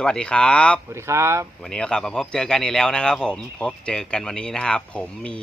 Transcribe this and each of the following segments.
สวัสดีครับ สวัสดีครับ วันนี้ก็กลับมาพบเจอกันอีกแล้วนะครับ ผมพบเจอกันวันนี้นะครับ ผมมี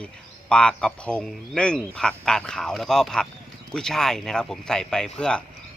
ปลากระพงนึ่ง ผักกาดขาวแล้วก็ผักกุ้ยช่ายนะครับ ผมใส่ไปเพื่อ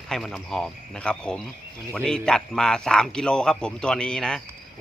ให้มันหอมๆนะครับ ผมวันนี้จัดมา 3กิโลครับ ผมตัวนี้นะ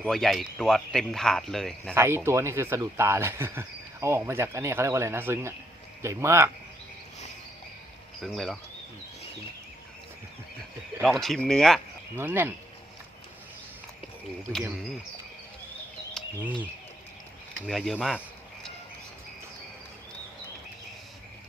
ตัวใหญ่ตัวเต็มถาดเลยนะคไซรับส์ผมตัวนี่คือสะดุดตาเลย เอาออกมาจากอันนี้เขาเรียกว่าอะไรนะซึ้งอะ ใหญ่มาก ซึ้งเลยเหรอลองชิมเนื้อเนื้อแน่นโอ้โหไปเยี่ยมอืมเนื้อเยอะมาก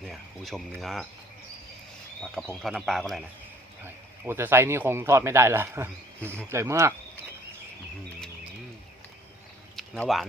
เนี่ยคุณผู้ชมเนื้อปลากระพงทอดน้ำปลาก็เลยนะโอ้แต่ไซส์นี่คงทอดไม่ได้ละใหญ่มากอื้อหือเนื้อหวาน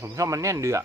ผมชอบมันแน่นดีอะ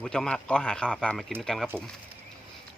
คุณผู้ชมฮะก็หาข้าวหาปลามากินด้วยกันครับผม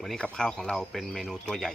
วันนี้กับข้าวของเราเป็นเมนูตัวใหญ่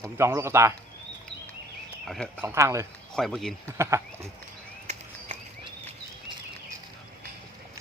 ผมจองลูกกระตาเอาเถอะสองข้างเลย ค่อยมากิน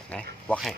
ไหนบอกให้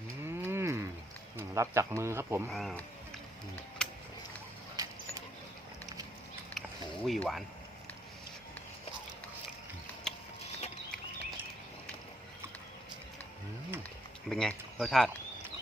อืมอืมรับจากมือครับผมอ้าวโอ้ยหวาน อืม เป็นไงรสชาติ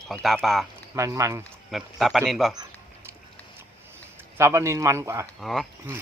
ของตาปลามันมันเหมือนตาปลาเน้นเปล่าซาบานินมันกว่า อ๋ออืม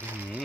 อื้อหือ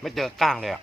ไม่เจอก้างเลยอะ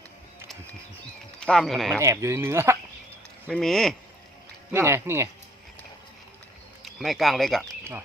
กล้ามอยู่ไหนมันอะแอบอยู่ในเนื้อ ไม่มีนี่ไงนี่ไง ไม่ก้างเล็กอะ อะ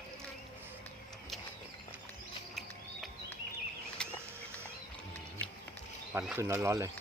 วันขึ้นร้อนๆเลย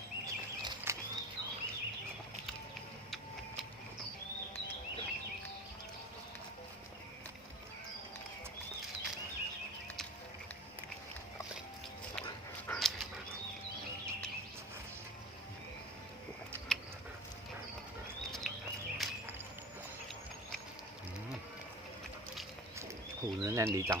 นื้อแน่นดีจัง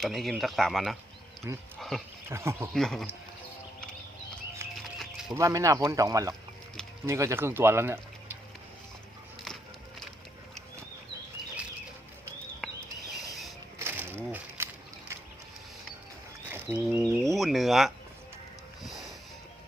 ตอนนี้กินสักสามวันนะ ผมว่าไม่น่าพ้นสองวันหรอก นี่ก็จะครึ่งตัวแล้วเนี่ย โอ้โห เนื้อ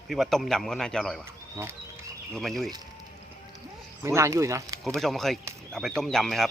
พี่ว่าต้มยำก็น่าจะอร่อยว่ะ เนอะดูมันยุ่ย ไม่น่ายุ่ยนะคุณผู้ชมเคยเอาไปต้มยำไหมครับ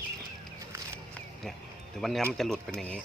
เนี่ยแต่วันเนื้อมันจะหลุดเป็นอย่างนี้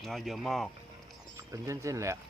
เนื้อเยอะมาก เป็นเส้นๆเลยอะ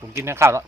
ผมกินน้ำข้าวแล้ว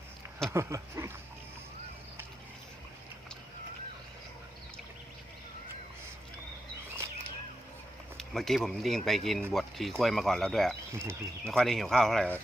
มื่อกี้ผมดิ้งไปกินบวชชีกล้วยมาก่อนแล้วด้วยอะ ไม่ค่อยได้หิวข้าวเท่าไหร่เลย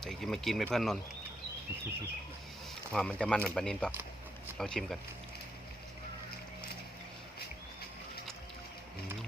แต่กินมากินไปเพื่อนนนท์ ว่ามันจะมันเหมือนปลานินเปล่ะเราชิมกันอืม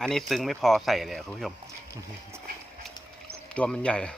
อันนี้ซึ้งไม่พอใส่เลยอะคุณผู้ชม ตัวมันใหญ่อะ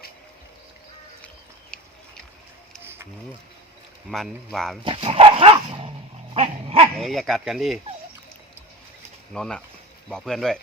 อืมมันหวานเอ้ยอย่ากัดกันดิ นนท์อะ บอกเพื่อนด้วย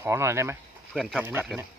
ขอหน่อยได้ไหมเพื่อนชอบกัดกันเนี่ย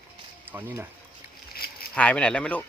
ขอนี่หน่อย หายไปไหนแล้วไม่รู้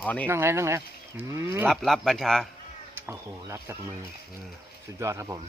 อ๋อนี่ นั่งไงนั่งไงอืมรับรับบัญชา โอ้โห รับจากมืออืมสุดยอดครับผม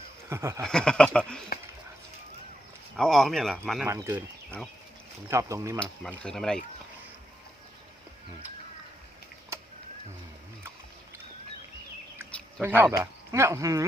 เอาออกไม่ใช่เหรอ มันนั่นมันเกิน เอ้าผมชอบตรงนี้มัน มันคืนไม่ได้อีกเจ้า ไม่ชชายอบเหรอเนี่ยอื้อหือ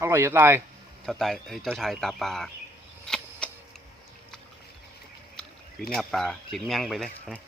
อร่อยจะตายเจ้าตายเอ้ยเจ้าชายตาปลาวิเนี่ยปลากินเมี่ยงไปเลยนะ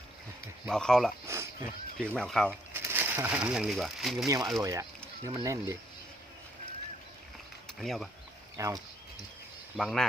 เอาเข้าละพี่ไม่เอาเข้ากินเมี่ยงดีกว่ากินกับเมี่ยงมันอร่อยอะเนื้อมันแน่นดีอันนี้เอาปะเอาบังหน้า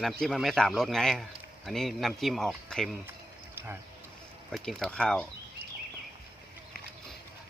แต่น้ำจิ้มมันไม่สามรสไง อันนี้น้ำจิ้มออกเค็มใช่ไปกินกับข้าว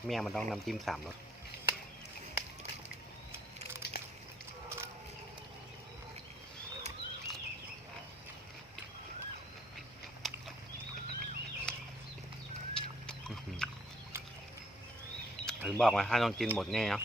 เมี่ยงมันต้องน้ำจิ้มสามรสอื้อหือถึงบอกไงถ้าต้องกินหมดเนี่ยเนาะ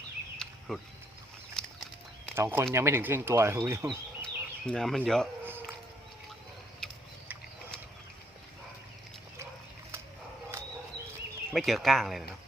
สองคนยังไม่ถึงครึ่งตัวเลยคุณผู้ชม น้ำมันเยอะ ไม่เจอก้างเลยนะเนาะ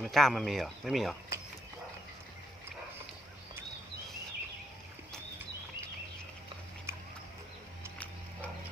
มันก้างมันมีเหรอ ไม่มีเหรอ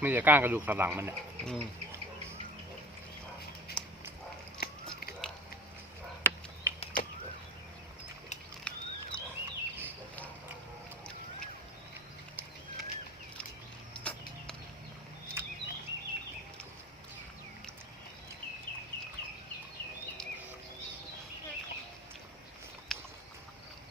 ไม่จะก้างกระดูกสันหลังมันเนี่ย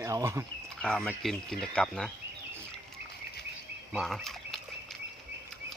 ไม่เอาข้าวมากินกินแต่กลับนะ หมา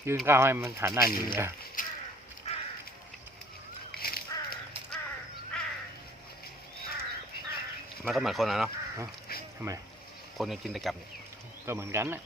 ยื่นข้าวให้มันหันหน้าหนีเลยมันก็เหมือนคนนะเนาะทำไมคนยังกินแต่กลับเนี่ยก็เหมือนกันน่ะ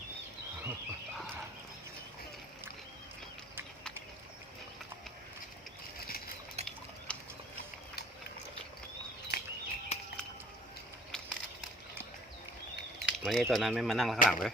วันนี้ตัวนั้นไม่มานั่งข้างหลังเลย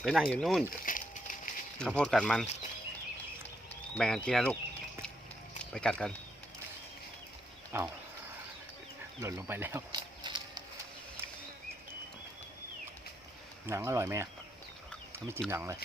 ไปนั่งอยู่นู่นข้าวโพดกัดมัน แบ่งกันกินนะลูก ไปกัดกันอ้าวหล่นลงไปแล้ว หนังอร่อยไหมอะไม่จิ้มหนังเลย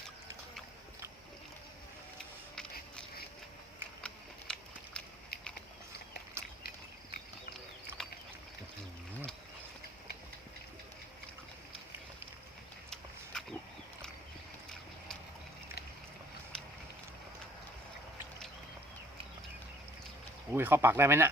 อุ้ยเข้าปากได้ไหมน่ะ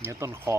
เนื้อต้นคอ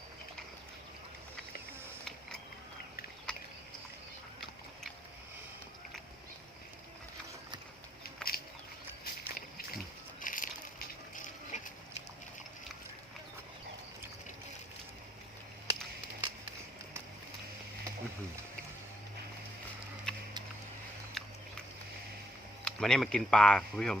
วันนี้มากินปลาคุณผู้ชม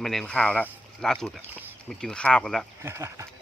ไม่เน้นข้าวแล้วล่าสุดอะไม่กินข้าวกันแล้ว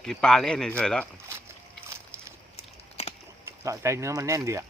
กินปลาเล่นเฉยๆแล้วใจเนื้อมันแน่นเดีอะ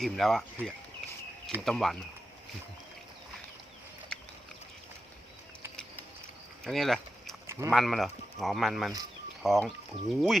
อิ่มแล้วอะพี่อะกินต้มหวานอันนี้เลยมันมันเหรออ๋อมันมันท้องโอ้ย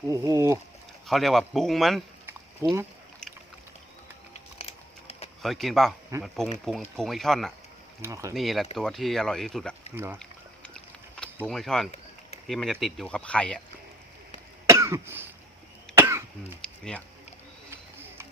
โอ้โหเขาเรียกว่าพุงมันพุง เคยกินเปล่าหึ มันพุงพุงพุงไอช่อนอะ ไม่เคยนี่แหละตัวที่อร่อยที่สุดอะเหรอพุงไอช่อน ที่มันจะติดอยู่กับไข่อะ อืมเนี่ย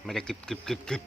มันจะกึบกึบกึบกึบ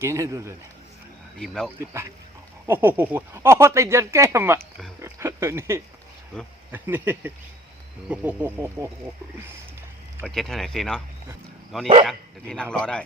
กินให้ดูเลยอิ่มแล้ว ติดปากโอ้โหโอ้โหติดยันแก้มอะนี่เออ นี่อืมโอ้โห ก็เจ็ดเท่าไหร่สิเนาะนอนนี่นะเดี๋ยวพี่นั่งรอได้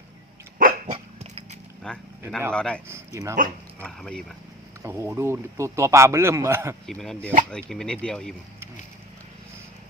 นะเดี๋ยวนั่งรอได้อิ่มแล้วผมอะทำไมอิ่มอะโอ้โหดูตัวตัวปลาเบิ่มอะกินไปนิดเดียวเออกินไปนิดเดียวอิ่ม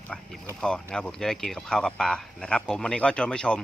ไปอิ่มก็พอนะครับผมจะได้กินกับข้าวกับปลานะครับ ผมวันนี้ก็ชวนผู้ชม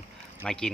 มากิน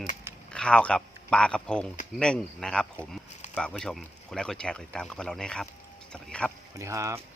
ข้าวกับปลากระพงนึ่งนะครับ ผมฝากผู้ชมกดไลค์กดแชร์กดติดตามกับเราด้วยครับ สวัสดีครับ สวัสดีครับ